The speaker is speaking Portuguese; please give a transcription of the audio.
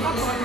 Senhor,